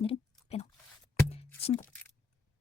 오늘은 배너 신곡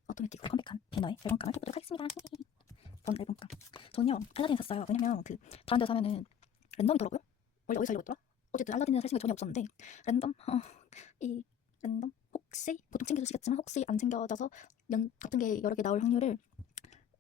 오토매틱으로 컴백한 배너의 앨범깡을 해보도록 하겠습니다. 전 앨범깡. 저는요 알라딘 샀어요. 왜냐면 그 다른 데 사면은 랜덤이더라고요. 원래 어디 살려고 했더라? 어쨌든 알라딘에 살 생각 전혀 없었는데 랜덤 어, 이 랜덤 혹시 보통 챙겨주시겠지만 혹시 안 챙겨져서 연 같은 게 여러 개 나올 확률을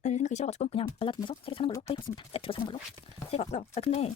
을 생각이 싫어가지고 그냥 알라딘에서 세개 사는 걸로 해봤습니다. 세트로 사는 걸로 세개 왔고요. 아 근데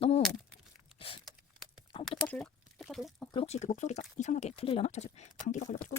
너무 어, 뜯어줄래? 뜯어줄래? 어, 그리고 혹시 그 목소리가 이상하게 들리려나? 지금 감기가 걸려가지고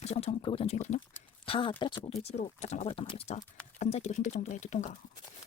지금 엄청 골골대는 중이거든요. 다 때려치고 우리 집으로 쫙쫙 와버렸단 말이에요. 진짜 앉아있기도 힘들 정도의 두통과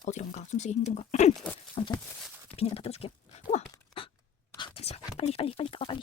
어지러움과 숨쉬기 힘듦과 아무튼 비닐은 다 뜯어줄게요. 우와! 아, 잠시만 빨리 빨리 빨리 까봐 빨리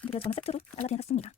그래서 저는 세트로 알라딘 샀습니다.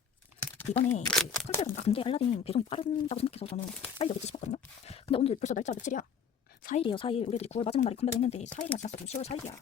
이번에 그 컨셉은 아 근데 알라딘 배송이 빠른다고 생각해서 저는 빨리 여기지 싶었거든요. 근데 오늘 벌써 날짜 며칠이야? 4일이에요 4일 우리 애들이 9월 마지막 날에 컴백을 했는데 4일이나 지났어 지금 10월 4일이야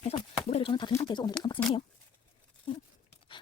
그래서 노래를 저는 다 든 상태에서 오늘은 언박싱을 해요 음.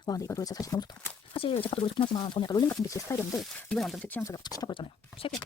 와 근데 이거 노래 진짜 사실 너무 좋다 사실 제가 노래 좋긴 하지만 저는 약간 롤링 같은 게 제 스타일이었는데 이번에 완전 제 취향 저가 치켜버렸잖아요 최고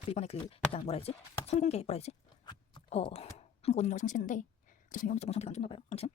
그리고 이번에 그 약간 뭐라 해야 되지? 선공개 뭐라 해야 되지? 어 한국 언니를 상시했는데 죄송해요 오늘 조금 상태가 안 좋나 봐요 아무튼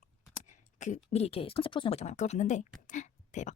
그 미리 이렇게 컨셉 풀어주는 거 있잖아요 그걸 봤는데 대박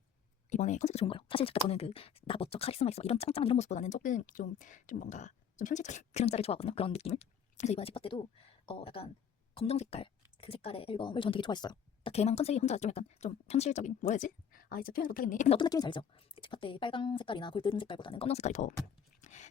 이번에 컨셉도 좋은 거예요 사실 잠깐 저는 그나 멋져 카리스마 있어 이런 짱짱 이런 모습보다는 조금 좀좀 뭔가 좀 현실적인 그런 짤을 좋아하거든요. 그런 느낌을. 그래서 이번에 집파 때도 어 약간 검정 색깔 그 색깔의 앨범을 전 되게 좋아했어요. 딱 걔만 컨셉이 혼자 좀 약간 좀 현실적인 뭐라 해야지? 아 이제 표현 못하겠네. 근데 어떤 느낌인지 알죠? 집파 때 빨강 색깔이나 골든 색깔보다는 검정 색깔이 더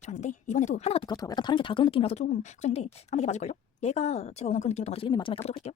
좋았는데 이번에도 하나가 또 그렇더라고요. 약간 다른 게 다 그런 느낌이라서 좀 걱정인데 아마 이게 맞을걸요? 얘가 제가 원하는 그런 느낌이었던 것 같아서 1맨 마지막에 까보도록 할게요.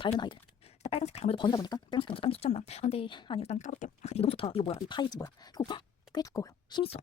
다른 아이들. 일단 빨간 색깔 아무래도 번이다 보니까 빨간 색깔 먼저 까는 게 좋지 않나? 아, 근데 아니 일단 까볼게요. 아, 이거 너무 좋다. 이거 뭐야? 이 파이즈 뭐야? 이거 헉, 꽤 두꺼워요. 힘 있어.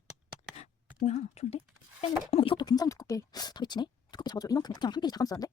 뭐야? 좋은데? 뺐는데? 어머 이것도 굉장히 두껍게 다 비치네? 두껍게 잡아줘. 이만큼 그냥 한 페이지 다 감싸는데?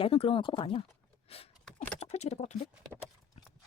얇은 그런 커버가 아니야. 어, 쫙 펼치게 될 것 같은데?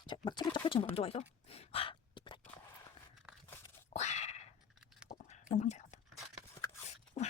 자, 막 책을 쫙 펼치는 거안 좋아해서. 와, 이쁘다 이뻐. 와, 어, 영광 잘 나왔다. 와,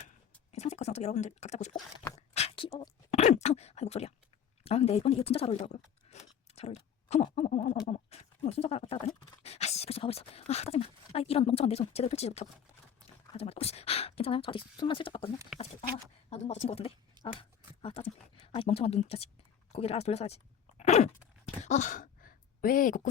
상세 컷은 어차피 여러분들 각자 보시고. 아, 귀여워. 아, 목소리야. 아, 근데 이건 이거 진짜 잘 어울리더라고요. 잘 어울려. 어머, 어머, 어머, 어머, 어머. 어머, 순서가 왔다 갔다 네 아씨, 벌써 봐버렸어. 아, 짜증나. 아, 이런 멍청한 내 손 제대로 펼치지 못하고. 맞아, 맞아. 혹시, 아, 괜찮아요? 저 아직 손만 슬쩍 봤거든요. 아직, 아, 아, 눈 마주친 것 같은데. 아, 아, 짜증. 아, 이 멍청한 눈 자식. 고개를 알아서 돌려서야지.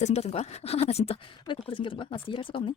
아, 왜 곳곳에 숨겨둔 거야? 아, 나 진짜 왜 곳곳에 숨겨둔 거야? 나 진짜 이해할 수가 없네.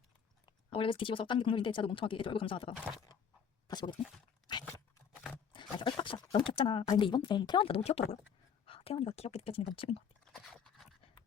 아, 원래 뒤집어서 깐 게 국물인데 진짜 멍청하게 애들 얼굴 감상하다가 다시 보겠네. 아, 저 얼빡샷 너무 귀엽잖아. 아, 근데 이번 에 태환이가 너무 귀엽더라고요. 아, 태환이가 귀엽게 느껴지는 건 최고인 것 같아.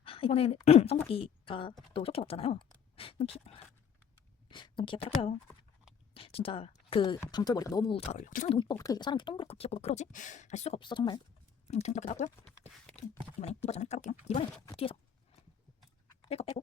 아, 이번에 성박이가 또 쇼케 왔잖아요. 너무 귀 너무 귀엽더라고요. 진짜 그 밤톨 머리가 너무 잘 어울려. 세상에 너무 이뻐. 어떻게 사람이 동그랗고 귀엽고 막 그러지? 알 수가 없어 정말. 아무튼 이렇게 나왔고요. 좀 이번에 이 버전을 까볼게요. 이번에 뒤에서 뺄 거 빼고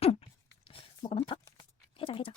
뭐가 많다. 해자 해자.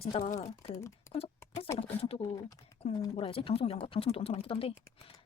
진짜 그 콘서 팬사 이런 것도 엄청 뜨고 공 뭐라 해야지 방송 이런 거 방송도 엄청 많이 뜨던데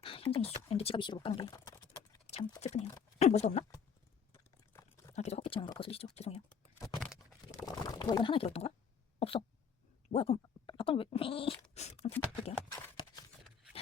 하, 현장 이슈 근데 지갑 이슈로 못 가는 게 참 슬프네요. 멋있도 없나? 아 계속 헛기치는 거 거슬리시죠? 죄송해요. 뭐야 이건 하나 들어있던 거야? 없어. 뭐야 그럼 아까 왜? 아무튼 볼게요.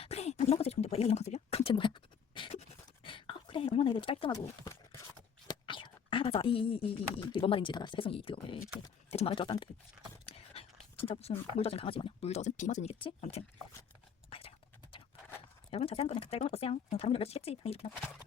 그래 난 이런 컨셉 좋은데 뭐야 얘가 이런 컨셉이야? 그럼 쟤 뭐야? 아 그래 얼마나 이래 깔끔하고 아 이이이이뭔 말인지 알았어 혜성이 그거 그, 그, 대충 마음에 들었다는 그 진짜 무슨 물 젖은 강아지 마냥 물 젖은 비 맞은이겠지? 아무튼 아유 잘 나왔다 잘 나왔다 여러분 자세한 거는 각자 읽어보세요? 응, 다른 알려주시겠지? 아니 이렇게 나왔다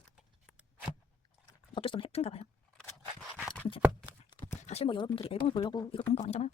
어쩔 수 없는 해프인가 봐요. 아무튼 사실 뭐 여러분들이 앨범을 보려고 이걸 보는 거 아니잖아요.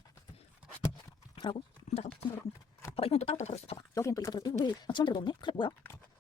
라고 혼자서 생각을 했습니다. 봐봐 이번엔 또 따로따로 들어있어. 봐봐. 여기엔 또 이거 들어 이거 왜 마치만대로 넣었네? 그래 뭐야?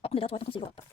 어 근데 내가 좋아했던 컨셉 이거 같다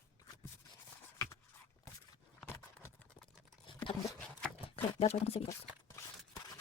다른데? 그래 내가 좋아했던 컨셉 이거였어.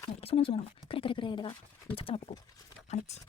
네, 이렇게 소년소년한 거 그래 그래 그래 내가 이 작장을 보고 반했지.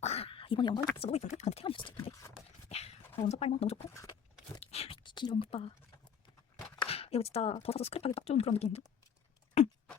와 이번에 영광 진짜 너무 이쁜데? 아, 근데 태연이 진짜 이쁜데? 야 원석 빨모 너무 좋고. 야 귀여운 것봐. 이거 진짜 더 사서 스크랩하기 딱 좋은 그런 느낌인데?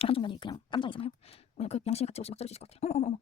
한정면이 그냥 깜장이잖아요. 그냥 그 양심이 같이 없이 막 자를 수 있을 것 같아요. 어머 어머 어머.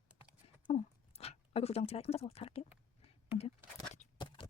어머. 아, 얼굴 구경 제가 혼자서 잘할게요.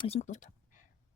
신곡 너무 좋다.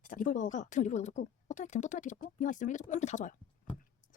진짜 리볼버가 들은 리볼버 너무 좋고 어 어토매틱 좋고 미화 있으면 이거 좋고 아무튼 다 좋아요.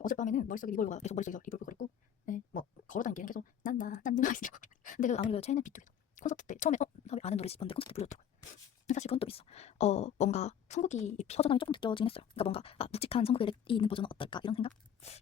어젯밤에는 머릿속에 리볼버가 계속 머릿속에서 리볼버 거렸고 네, 뭐 걸어다니기는 계속 난나 난 누나 있으려고 근데 그 아무래도 체내 비트에서 콘서트 때 처음에 어? 나왜 아는 노래지 싶었는데 콘서트 때 불렀더라고요. 사실 그건 또 있어. 어 뭔가 성국이 버전이 조금 느껴지긴 했어요. 그러니까 뭔가 아 묵직한 성국이 있는 버전은 어떨까 이런 생각?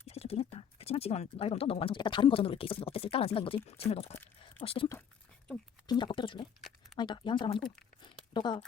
이 사실 좀 들긴 했다. 그렇지만 지금 앨범도 너무 완성 약간 다른 버전으로 이렇게 있었으면 어땠을까라는 생각인 거지. 질문 너무 좋고. 와씨 내 손톱 좀 비닐아 벗겨줄래? 아니다. 야한 사람 아니고. 너가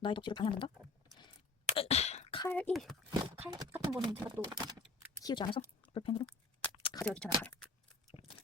나의 덕질을 방해한다? 칼 칼이 칼 같은 거는 제가 또 키우지 않아서 볼펜으로 가져가 귀찮아요. 칼을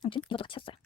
아무튼 이것도 같이 샀어요.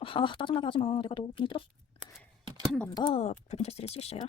아 짜증나게 하지 마. 내가 너 비닐 뜯었어. 한 번 더 볼펜 체스를 쓰겠어요.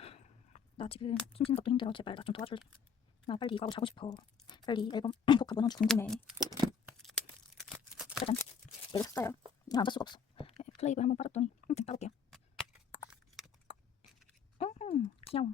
나 지금 심심 것도 힘들어. 제발 나 좀 도와줄래? 나 빨리 이거 하고 자고 싶어. 빨리 앨범 복합 원하는지 궁금해. 짜잔. 얘도 샀어요. 이거 안살 수가 없어. 네, 플레이브 한번 빨았더니 아무튼 까볼게요. 음 귀여워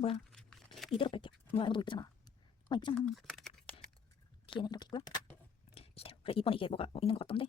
뭐야? 이대로 뺄게요 뭐야? 이거 너무 이쁘잖아. 어 이쁘잖아. 뒤에는 이렇게 있고요. 이대로. 그래 이번에 이게 뭐가 뭐 있는 것 같던데?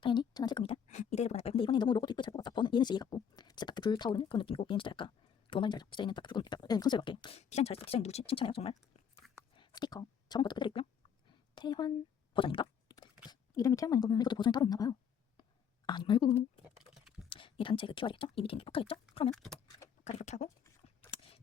당연히 제 겁니다. 이대로 보낼 거예요. 근데 이번에 너무 로고도 이쁘게 잘 뽑았다 얘는 진짜 얘 같고 진짜 딱그 불타오르는 그런 느낌이고 얘는 진짜 약간 말인지 알죠? 진짜 얘는 딱 그건 약간 예, 컨셉 맞게. 디자인 잘했어. 디자인 누구지? 칭찬해요 정말. 스티커. 저번 것도 그대로 있고요. 태환 버전인가? 이름이 태환만인 거면 이것도 버전이 따로 있나 봐요. 아니 말고. 이 단체 그 QR이겠죠? 이 밑에 있는 게 포카겠죠? 그러면 포카를 이렇게 하고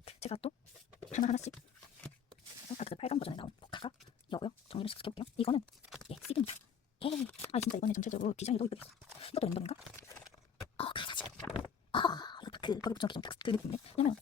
그 제가 또 하나 하나씩 아까 그 빨간 버전에 나온 포카가 이거고요 정리를 쓱 시켜볼게요. 이거는 예 CD입니다 예. 아 진짜 이번에 전체적으로 너무 이쁘게 이것도 랜덤인가? 어 가사지. 아 이거 딱그 버그 부정기 좀딱그 느낌인데? 왜냐면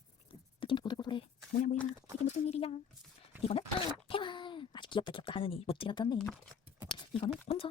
느낌도 보들보들해. 뭐야 뭐야 이게 무슨 일이야? 이거는? 아 태환 아주 귀엽다 귀엽다 하느니 멋지게 나타났네 이거는 원저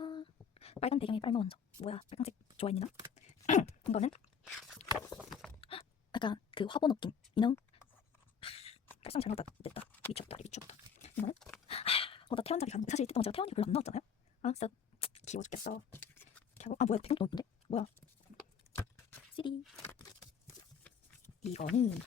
빨간 배경에 빨간 원저. 뭐야 빨간색 좋아했니 나? 이거는? 약간 그 화보 느낌. 이놈? 잘 나왔다 됐다. 미쳤다 미쳤다. 이거는 어나 태연작이 가는 사실 이때 동안 제가 태연이 별로 안 나왔잖아요? 아 진짜 귀여워 죽겠어. 하고 아 뭐야 배경도 너무 이쁜데? 뭐야? CD 이거는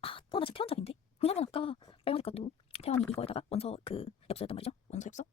아또나 진짜 태연작인데? 왜냐면 아까 빨간색 것도 태연이 이거에다가 원서 그 엽서였단 말이죠? 원서 엽서?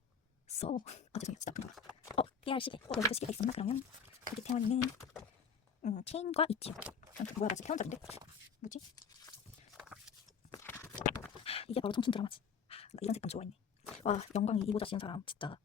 써. 아 죄송해요. 진짜 아픈 거라 어 깨알 시계. 어 여기도 시계가 있었나? 그러면 우리 태연이는 음 체인과 이티요 그 뭐야 나 진짜 태연작인데? 뭐지? 하, 이게 바로 청춘 드라마지. 하, 나 이런 색감 좋아했네 와 영광이 이 모자 쓰는 사람 진짜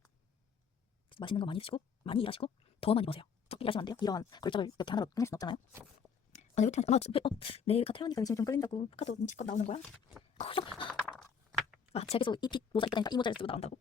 맛있는 거 많이 드시고 많이 일하시고 더 많이 버세요 적게 일하시면 안 돼요 이러한 걸작을 이렇게 하나로 끝낼 순 없잖아요 아, 내 태연, 아, 왜, 어, 내가 태연이가 요즘 좀 끌린다고 아까도 눈치껏 나오는 거야? 어, 좀- 아, 계속 이빛 모자 입다니까 이 모자를 쓰고 나온다고.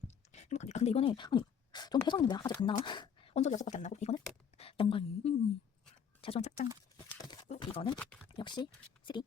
행복한데. 아, 근데 이번에 아니 좀 혜성이는 왜 아직 안 나와? 원석이 여섯밖에 안 나고 이거는 영광이 자주한. 그리고 이거는 역시 3.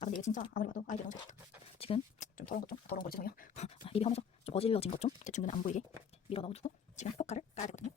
아 근데 이거 진짜 아무리 봐도 아이디어 너무 잘했다. 지금 좀 더러운 것좀 더러운 거 죄송해요. 입이 하면서 좀 어질러진 것 좀 대충 눈에 안 보이게 밀어 넣어두고 지금 포카를 까야 되거든요.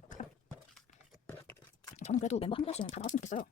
포카. 저는 그래도 멤버 한 명씩은 다 나왔으면 좋겠어요.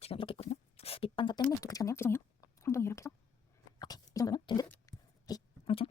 지금 이렇게 있거든요. 밑반사 때문에 또 그렇지 않네요. 죄송해요. 황정이 이렇게 해서 오케이 이 정도면 된 듯. 이 아무튼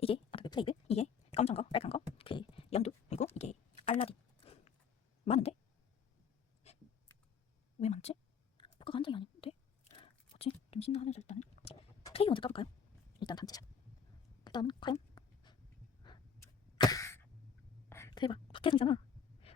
이게 아까 그 플레이드 이게 검정 거 빨간 거 그 연두 그리고 이게 알라딘 많은데 왜 많지? 포카가 한 장이 아닌데 뭐지? 좀 신나하면서 일단은 플레이 먼저 까볼까요? 일단 단체샷. 그 다음은 과연? 대박. 박혜진이잖아.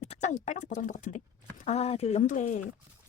착장이 빨간색 버전인 것 같은데? 아 그 연두에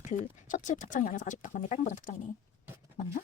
그 셔츠 착장이 아니어서 아쉽다. 맞네 빨간 버전 착장이네. 맞나?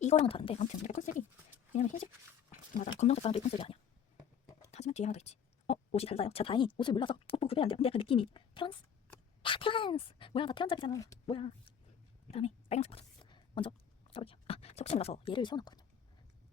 이거랑은 다른데 아무튼 내가 컨셉이 왜냐면 흰색 맞아 검정색 가운데 컨셉이 아니야. 하지만 뒤에 하나 더 있지. 어 옷이 달라요? 제가 다행히 옷을 몰라서. 옷 보고 구별이 안 돼요 근데 그 느낌이 태완스 야 태완스 뭐야 나 태완작이잖아. 뭐야. 그 다음에 빨간색 버전 아 몰라서 얘를 세워놨거든요.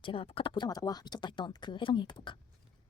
제가 포카 딱 보자마자 와 미쳤다 했던 그 혜성이의 그 세워두고.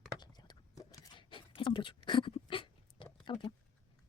혜성 교주. 까볼게요.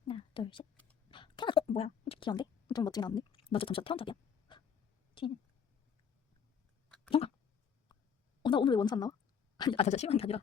하나 둘 셋. 태완 어. 뭐야? 좀 귀여운데? 좀 멋지게 나왔네 나 진짜 잠시만 태완작이야. 뒤에는. 영광 어나 오늘 왜 원산 나와? 아니 아 진짜 실망이 아니라.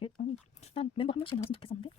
아니, 아니 난 멤버 한 명씩 나왔으면 좋겠었는데?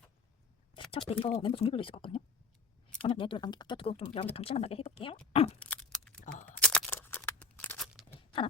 제가 봤을 때 이거 멤버 종류별로 있을 것 같거든요. 그러면 얘들 남기 껴두고 좀 여러분들 감칠맛 나게 해볼게요. 어. 하나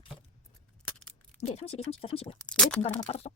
이게 32, 34, 35야 왜 중간에 하나 빠졌어?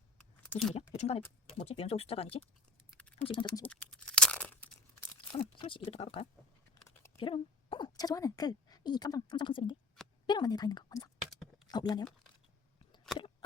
무슨? 왜 중간에 뭐지? 왜 연속 숫자가 아니지? 32, 34, 35 그러면 32부터 까볼까요? 뾰로롱 어! 제가 좋아하는 그 이 깜장 깜장 컨셉인데 뾰로롱 안에 다 있는 거 완성 어 미안해요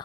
어.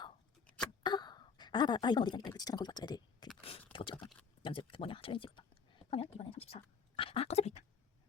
아, 나, 아, 이건 어디냐? 이거 진짜 거기 봤죠, 애들. 그, 그거 찍었던. 연습, 그 뭐냐, 챌린지 찍었던. 그러면 이번엔 34. 아, 아, 컨셉이 있다.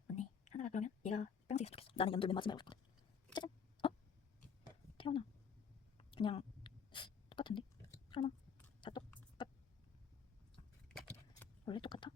맞네. 하나가 그러면 얘가 빨간색이었으면 좋겠어. 나는 연두 맨 마지막에 올거든 짜잔. 어? 태어나. 그냥, 똑같은데? 설마? 다 똑같. 원래 똑같아?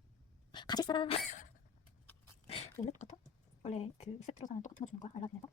가질 사람. 원래 똑같아? 원래 그 세트로 사는 똑같은 거 주는 거야? 알라딘에서?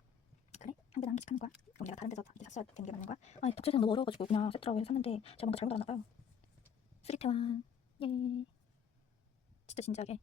그래? 한 개당 한 개씩 하는 거야? 그럼 내가 다른 데서 이제 샀어야 된게 맞는 거야? 아니 독재생 너무 어려워가지고 그냥 세트라고 해서 샀는데 제가 뭔가 잘못 알았나 봐요 수리태환 예 진짜 진지하게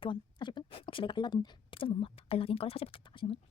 교환 하실 분? 혹시 내가 알라딘 특전 못 모았다 알라딘 거를 사지 못했다 하시는 분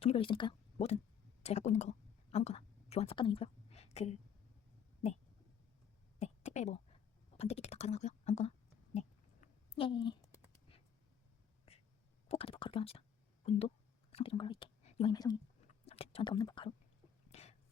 종류별로 있으니까요 뭐든 제가 갖고 있는 거 아무거나 또한 작가님이고요. 그 네, 네 택배 뭐 반대 기 택 다 가능하고요. 아무거나 네, 예. 포카드 포카로 교환합시다. 본인도 상태 좀 걸러있게 이왕이면 혜성이 아무튼 저한테 없는 포카로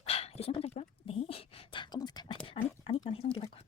하, 이제 신분증이고요. 네, 자 검정 색깔 아니 아니 아니 난 혜성이 교할 거야.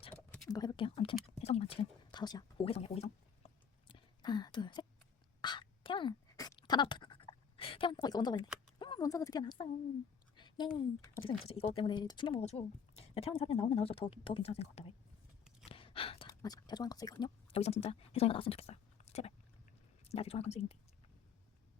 자 이거 해볼게요. 아무튼 혜성이만 지금 다섯이야. 오혜성이야 오혜성. 하나 둘 셋. 아 태연 다 나왔다. 태연 어 이거 먼저 봤는데. 음 먼저도 드디어 나왔어요. 예. 아 죄송해요. 저 이거 때문에 좀 충격 먹어가지고 야, 태연이 사진 나오면 나올수록 더, 더 괜찮아진 것 같다. 왜? 하, 자 마지막 제가 좋아하는 컨셉이거든요. 여기선 진짜 혜성이가 나왔으면 좋겠어요. 제발. 내가 되게 좋아하는 컨셉인데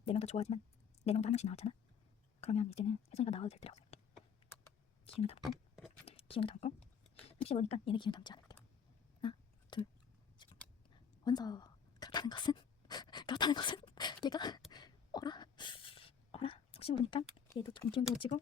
네 명 다 좋아하지만 네 명 다 한 명씩 나왔잖아. 그러면 이제는 혜성이가 나와도 될 때라고 생각해. 기운을 담고 기운을 담고 혹시 모르니까 얘네 기운 담지 않을게요. 하나 둘 셋. 원서 그렇다는 것은 그렇다는 것은 얘가 어라 어라 혹시 모르니까 얘도 좀 기운도 붙이고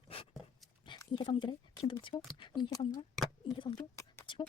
이 혜성이들의 기운도 붙이고 이 혜성이와 이 혜성이도 붙이고.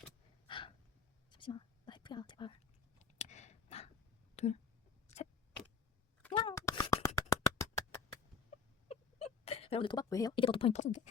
하, 잠시만 나 F야 제발. 하나 둘셋. 냥! 여러분들 도박 왜 해요? 이게 더 도파민 터지는데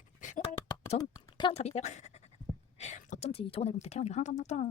전 태연 잡이에요. 어쩐지 저번 앨범 때 태연이가 하나도 안 나왔더라.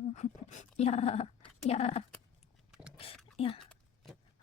이야 이야 이야.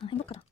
아 행복하다.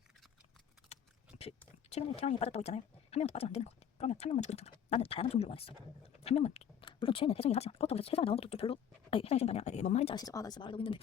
그, 최근에 태연이 빠졌다고 했잖아요. 한 명도 빠지면 안 되는 것 같아. 그러면 한 명만 죽으면 나는 다양한 종류를 원했어. 한 명만. 물론 최애는 혜성이 하지만 그렇다고 해서 혜성이 나온 것도 좀 별로 아니 혜성이 생각 아니라 아니, 뭔 말인지 아시죠? 아 나 진짜 말하고 있는데.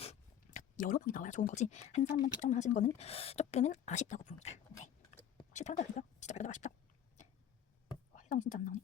여러 명이 나와야 좋은 거지. 한 사람만 초점을 하시는 거는 조금은 아쉽다고 봅니다. 네. 실패한 거 아니고요? 진짜 말 그대로 아쉽다. 와, 혜성이 진짜 안 나오네.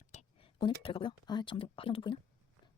이렇게 오늘 결과고요. 아 점등 아, 이런 좀 보이나?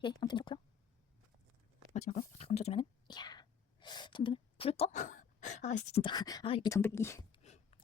예 아무튼 이렇고요. 마지막으로 딱 얹어주면은 이야 점등을 부를 거? 아 진짜. 아이 점등이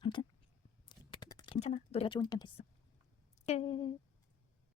아무튼 괜찮아. 노래가 좋으니까 됐어 끝